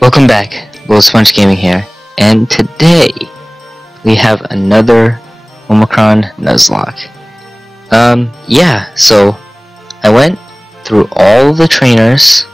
Welcome back, Bullet Sponge Gaming here, and today we have another Omicron Nuzlocke. Um, yeah, so I went through all the trainers,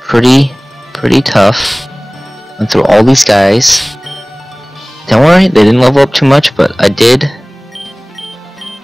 pretty, pretty tough, went through all these guys. Don't worry, they didn't level up too much, but I did,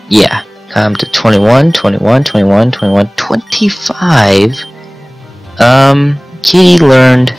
yeah, come to 21, 21, 21, 21, 25, um, Kitty learned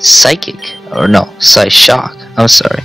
Psychic, or no, Psyshock. I'm sorry.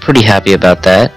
Pretty happy about that.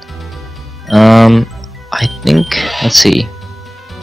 Um, I think, let's see.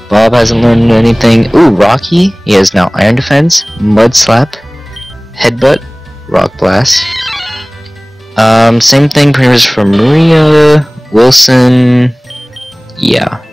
Bob hasn't learned anything. Ooh, Rocky. He has now Iron Defense, Mud Slap, Headbutt, Rock Blast. Um, same thing pretty much for Maria, Wilson. Yeah.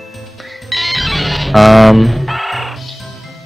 Um,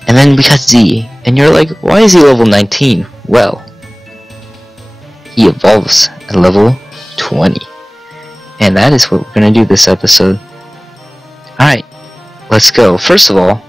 and then we got Z. And you're like, why is he level 19? Well, he evolves at level 20. And that is what we're going to do this episode. Alright, let's go. First of all,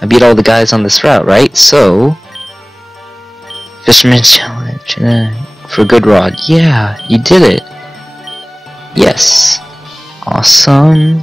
I beat all the guys on this route, right? So, Fisherman's Challenge uh, for Good Rod. Yeah, you did it. Yes. Awesome.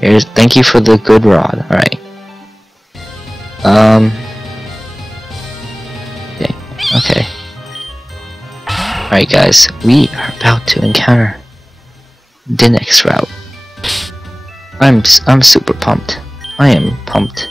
Here's, thank you for the Good Rod. Alright. Um. Okay. Okay. Alright, guys. We are about to encounter the next route. I'm I'm super pumped. I am pumped.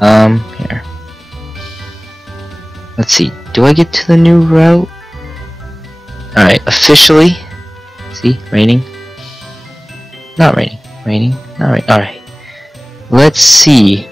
Um. Here. Let's see. Do I get to the new route? Alright. Officially. See, raining. Not raining. Raining. Not raining. Alright. Let's see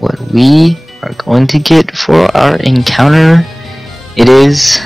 what we are going to get for our encounter. It is...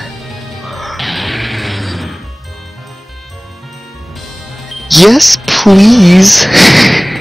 Yes, please!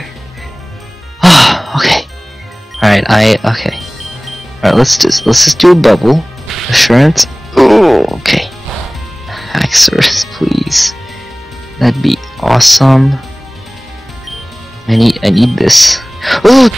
Ah, okay. Alright, I... okay. Alright, let's just, let's just do a bubble. Assurance. Oh, okay. Haxorus, please. That'd be awesome. I need, I need this. Oh!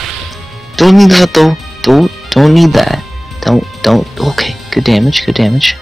Don't need that though. Don't don't need that. Don't don't okay. Good damage, good damage.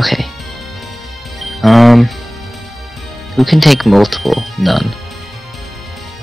Okay. Um who can take multiple? None.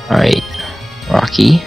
Alright. Rocky.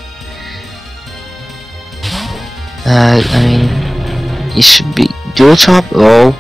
Uh I mean you should be dual chop oh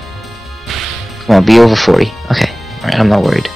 come on, be over 40. Okay. Alright, I'm not worried.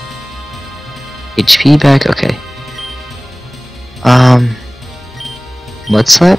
HP back, okay. Um Mud slap?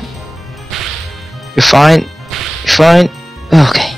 You're fine. You're fine. Oh, okay.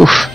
Oof.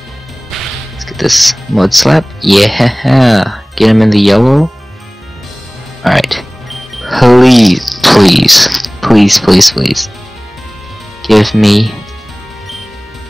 Let's get this mud slap. Yeah. Get him in the yellow. Alright. Please, please, please, please, please. Give me.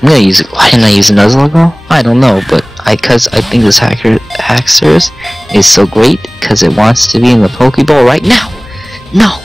I'm gonna use it. Why didn't I use a Nuzlocke? I don't know, but I cause I think this hacker Haxorus is so great because it wants to be in the Pokeball right now. No.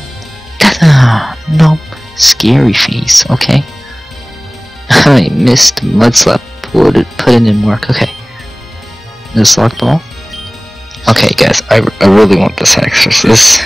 No. Scary face, okay. I missed Mud Slap. Put it, put it in work, okay. This lock ball. Okay, guys, I, I really want this Haxorus. This,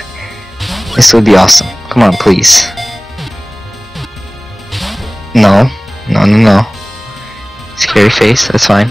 this would be awesome. Come on, please. No. No, no, no. Scary face, that's fine.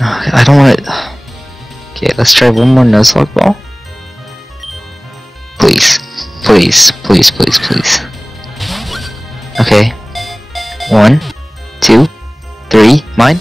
I don't want it. Okay, let's try one more Nuzlocke ball. Please. Please, please, please, please. Okay. One, two, three, mine.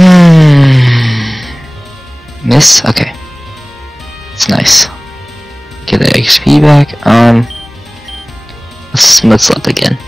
Hmm. Miss? Okay. It's nice. Get the XP back. Um. Let's Mud Slap again.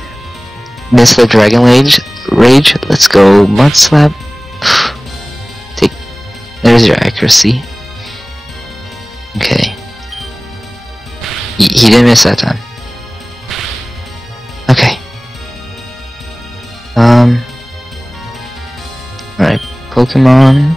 Miss the Dragon Rage. Rage. Let's go Mud Slap. Take. There's your accuracy. Okay. He, didn't miss that time. Okay. Um. Alright, Pokemon.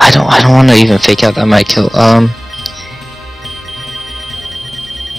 I don't I don't wanna even fake out that might kill. Um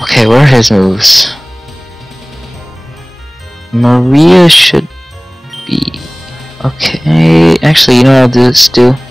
Okay, where are his moves? Maria should be okay. Actually, you know what I'll do?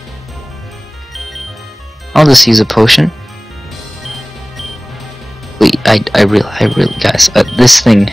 I'll just use a potion. Wait, I, I really, I really, guys, uh, this thing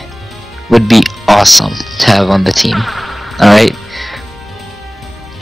would be awesome to have on the team. Alright?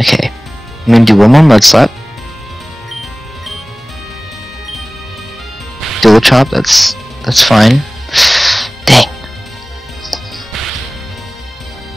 Okay. I'm gonna do one more mud slap. Dual chop, that's, that's fine. Dang.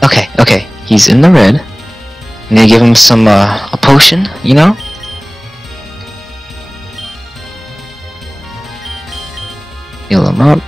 Okay, okay, he's in the red. I'm gonna give him some, uh, a potion, you know? Up.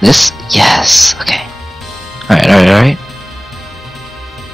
This? Yes. Okay. Alright, alright, alright.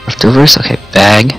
Leftovers? Okay, bag.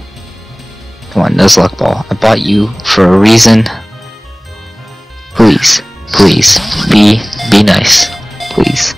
Come on, Nuzlocke Ball. I bought you for a reason. Please, please, be, be nice. Please.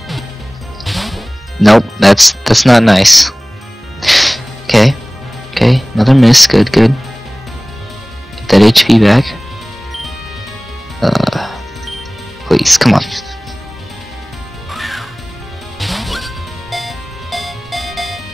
Nope, that's, that's not nice. Okay, okay, another miss, good, good. Get that HP back. Uh, please, come on.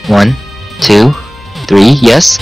One, two, three, yes.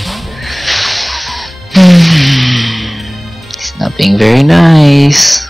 He's not being very nice.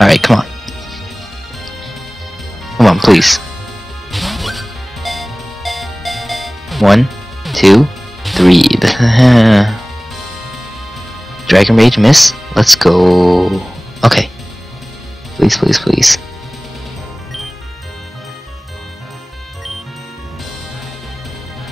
Alright, come on. Come on, please. One, two, three. Dragon Rage miss. Let's go. Okay. Please, please, please.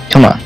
Come on.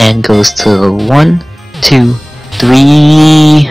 And goes to one, two, three.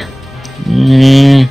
Mm.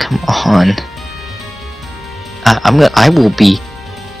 Come on. I, I'm gonna. I will be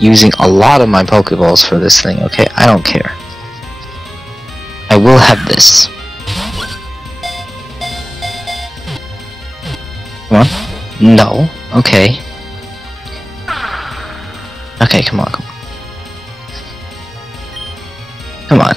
using a lot of my Pokeballs for this thing. Okay, I don't care. I will have this. Come on. No. Okay. Okay, come on, come on. Come on.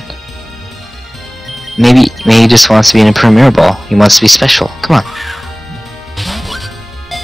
Maybe, maybe he just wants to be in a Premier Ball. He wants to be special. Come on.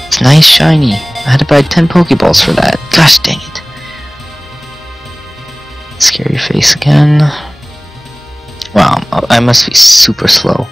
It's nice, shiny. I had to buy 10 Pokeballs for that. Gosh dang it. Scary face again. Wow, I must be super slow.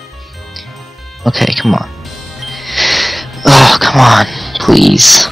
Okay, come on. Oh, come on, please.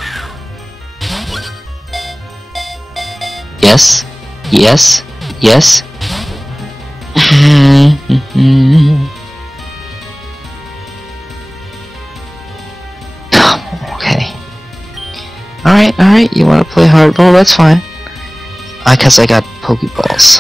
Yes, yes, yes. okay. Alright, alright, you wanna play hardball, that's fine. I cause I got Pokeballs.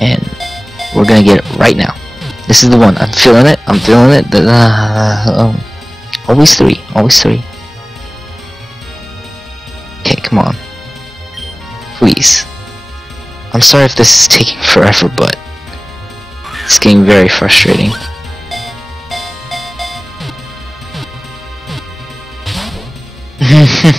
And we're gonna get it right now. This is the one. I'm feeling it. I'm feeling it. Uh, um, always three. Always three. Okay, come on. Please. I'm sorry if this is taking forever, but it's getting very frustrating.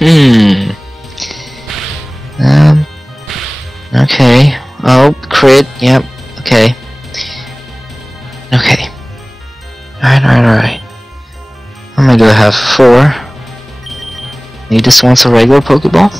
um. Okay. Oh, crit. Yep. Okay. Okay. Alright, alright, alright. I'm gonna go have four. He just wants a regular Pokeball?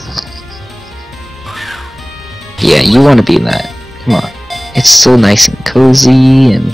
Yeah, you want to be that. Come on. It's so nice and cozy and...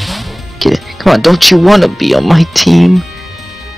Get it. Come on, don't you want to be on my team?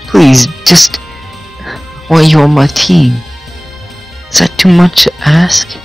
Please, just... Why you on my team? Is that too much to ask?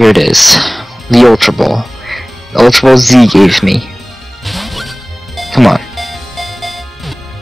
Here it is. The Ultra Ball. The Ultra Ball Z gave me. Come on.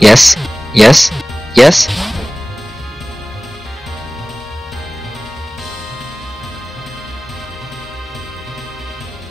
Yes? Yes? Yes?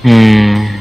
Hmm.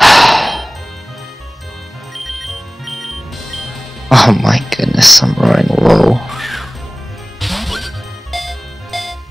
oh my goodness, I'm running low.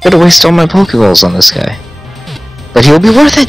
Gotta waste all my Pokeballs on this guy. But he'll be worth it!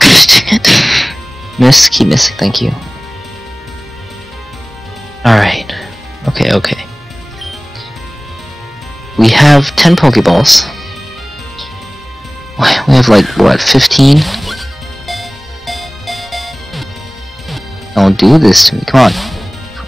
Dang it. Miss, keep missing, thank you. Alright. Okay, okay. We have 10 Pokeballs. We have like, what, 15? Don't do this to me, come on.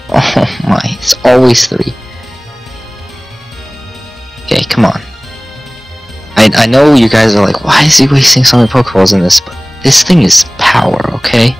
Oh my, it's always three. Okay, come on. I, I know you guys are like, why is he wasting so many Pokeballs in this? But this thing is power, okay?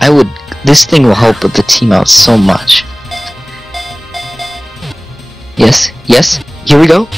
I would, this thing will help with the team out so much. Yes, yes, here we go.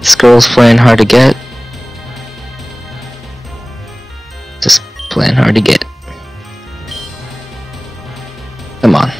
this girl's playing hard to get. Just playing hard to get. Come on.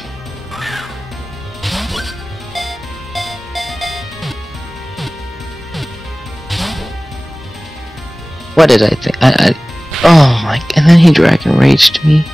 What did I think? I, I oh my! And then he dragon raged me.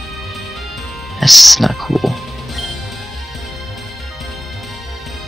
That's just not cool.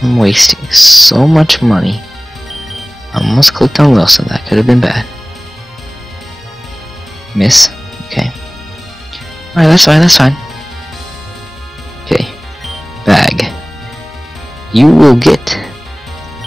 I'm wasting so much money. I almost clicked on Wilson. That could have been bad. Miss. Okay. Alright, that's fine. That's fine. Okay. Bag. You will get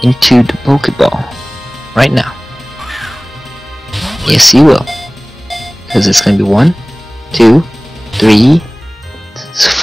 into the Pokeball right now. Yes, you will. Because it's going to be one, two, three,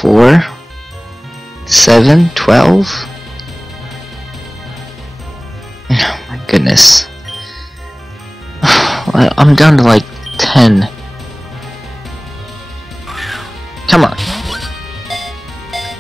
four, seven, twelve. Oh my goodness. I'm down to like 10. Come on.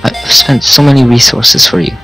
I've spent so many resources for you.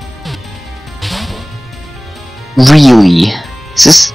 Really? Is this...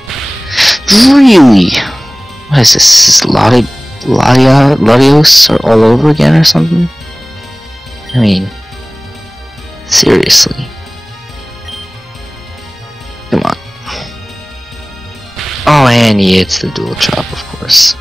Really? What is this? Is Lati Ladia uh, Latios or all over again or something? I mean, seriously. Come on. Oh, and yeah, it's the dual chop, of course.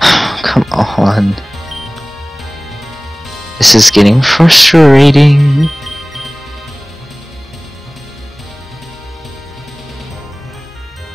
Come on. This is getting frustrating.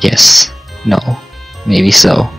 Yes. No. Maybe so.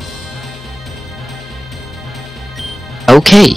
Okay.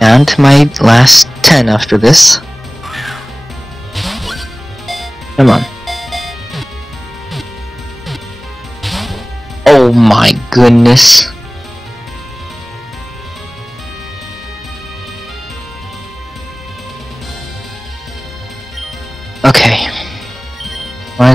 And my last 10 after this. Come on. Oh my goodness.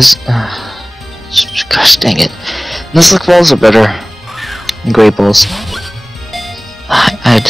Is... Uh, gosh dang it. Nuzlocke balls are better than great balls. I, I'd...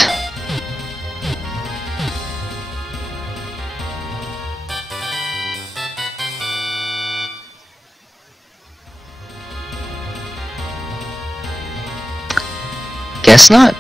Guess not.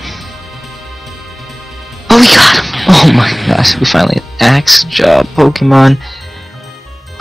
Oh, we got him! Oh my gosh, we finally... Axe job, Pokemon.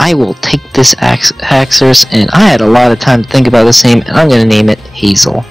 I will take this Ax Haxorus, and I had a lot of time to think about this name, and I'm going to name it Hazel.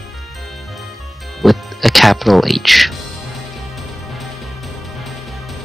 With a capital H.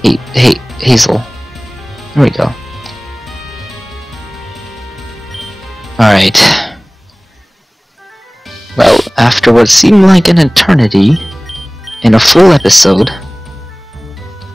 Hey, hey, Hazel. There we go. Alright. Well, after what seemed like an eternity, in a full episode,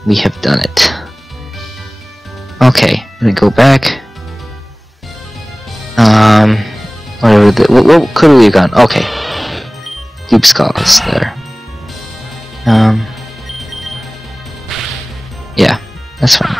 we have done it. Okay, let me go back. Whatever. The, what, what could we have? Okay, Deep Scholars there. Um, yeah, that's fine.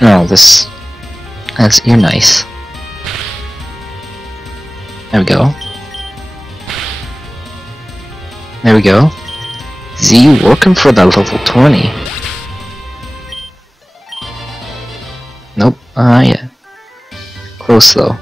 No, this. That's you're nice. There we go. There we go. Z working for the level 20. Nope, uh, yeah. Close though.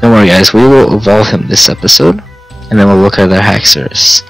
Don't worry guys, we will evolve him this episode, and then we'll look at their Haxorus.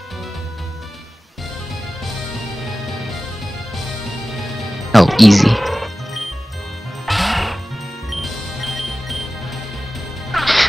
Oh, easy.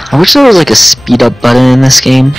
I wish there was like a speed up button in this game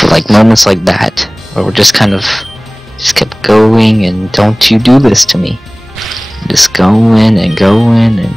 for like moments like that, where we're just kind of just kept going and don't you do this to me. Just going and going and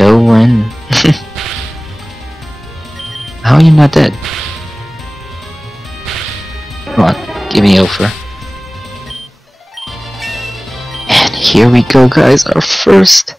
going. How are you not dead? Come on, give me over. And here we go guys, our first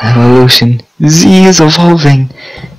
evolution. Z is evolving.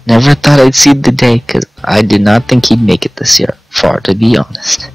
Never thought I'd see the day, because I did not think he'd make it this year, far to be honest.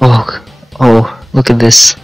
Oh, oh, look at this.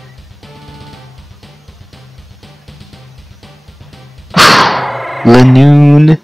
Linoone.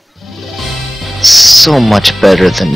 So much better than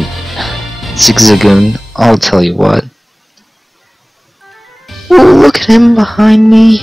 Zigzagoon, I'll tell you what. Oh, look at him behind me.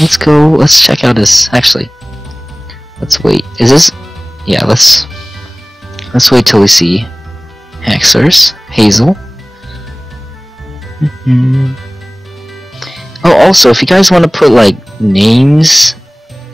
Let's go, let's check out his, actually, let's wait. Is this, yeah, let's, let's wait till we see Haxorus, Hazel. Mm -hmm. Oh, also, if you guys want to put, like, names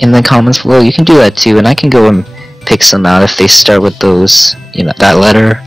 in the comments below, you can do that too, and I can go and pick some out if they start with those, you know, that letter,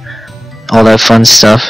all that fun stuff.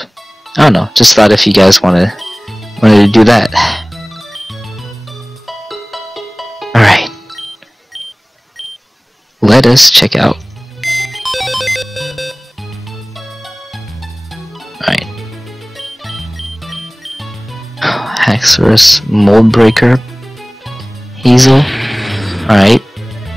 I don't know, just thought if you guys wanted, wanted to do that. Alright. Let us check out. Alright. Haxorus, Mold Breaker, Hazel. Alright.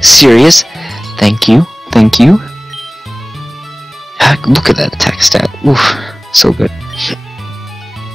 Serious. Thank you. Thank you. Heck, look at that attack stat. Oof. So good.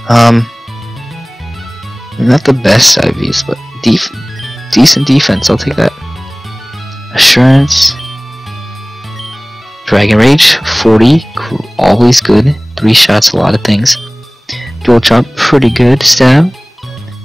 Um. Not the best IVs, but def decent defense. I'll take that. Assurance. Dragon Rage, 40, always good. Three shots, a lot of things. Dual Chop, pretty good. Stab.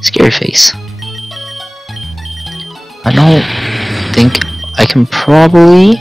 Scary Face. I don't think I can probably...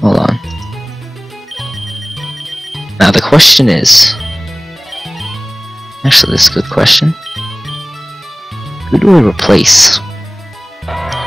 Hold on. Now the question is... Actually, this is a good question. Who do I replace?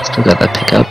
Still got that pickup.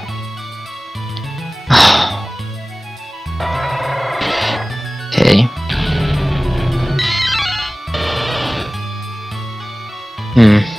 okay. Hmm.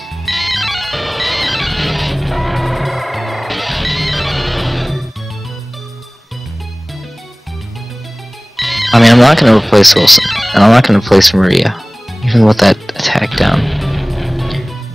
I mean, I'm not going to replace Wilson, and I'm not going to replace Maria, even with that attack down.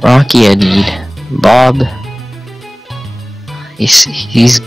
Rocky, I need. Bob, he's, he's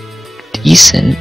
decent.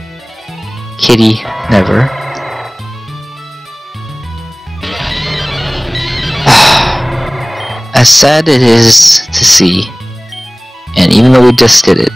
Kitty, never. As sad it is to see, and even though we just did it,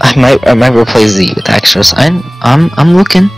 I might I might replace Z with extras. I'm I'm I'm looking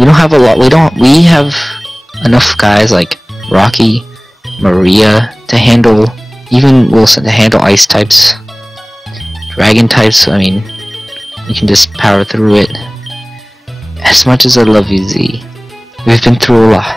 we don't have a lot. We don't. We have enough guys like Rocky, Maria to handle, even Wilson to handle ice types, dragon types. I mean, you can just power through it. As much as I love you, Z, we've been through a lot,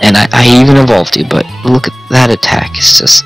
and I, I even evolved you. But look at that attack. It's just,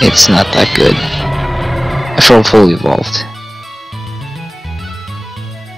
it's not that good. I feel fully evolved.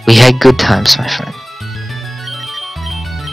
We had good times, my friend.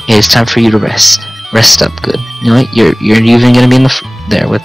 Hey, it's time for you to rest. Rest up good. You know what? You're you're even gonna be in the there with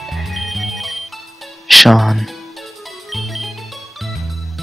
Sean.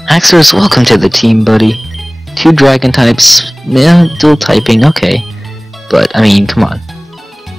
Haxorus, welcome to the team, buddy. Two dragon types, yeah, dual typing, okay. But I mean, come on.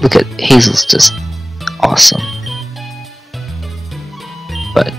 Look at Hazel's just awesome. But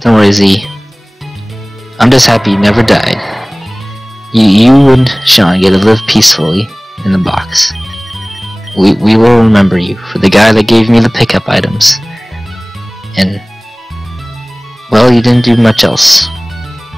don't worry, Z. I'm just happy you never died. You, you and Sean get to live peacefully in the box. We, we will remember you for the guy that gave me the pickup items. And, well, you didn't do much else.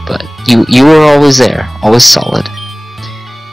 But you, you were always there, always solid.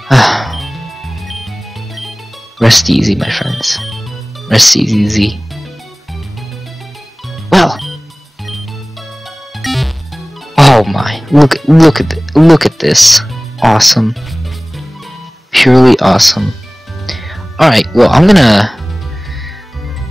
Rest easy, my friends. Rest easy. Well. Oh my! Look! Look at look at this awesome. Purely awesome. Alright, well I'm gonna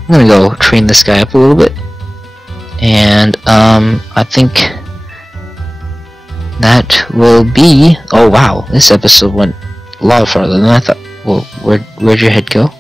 I'm gonna go train this guy up a little bit. And um I think that will be oh wow, this episode went a lot farther than I thought. Well where where'd your head go?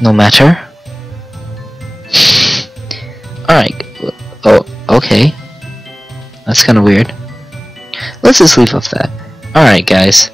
No matter. Alright. Oh okay. That's kinda weird. Let's just leave off that. Alright guys,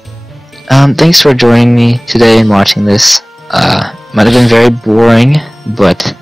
um, thanks for joining me today and watching this. Uh, might have been very boring, but,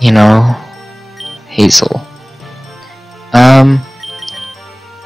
you know, Hazel. Um,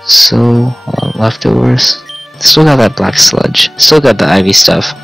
So, uh, leftovers. Still got that black sludge. Still got the ivy stuff.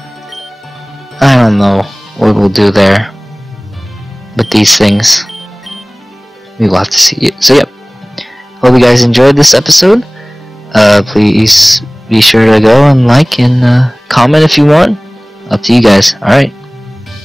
I don't know what we'll do there. With these things. We will have to see it. So, yep. Hope you guys enjoyed this episode. Uh, please be sure to go and like and uh, comment if you want. Up to you guys. Alright.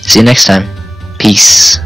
See you next time. Peace.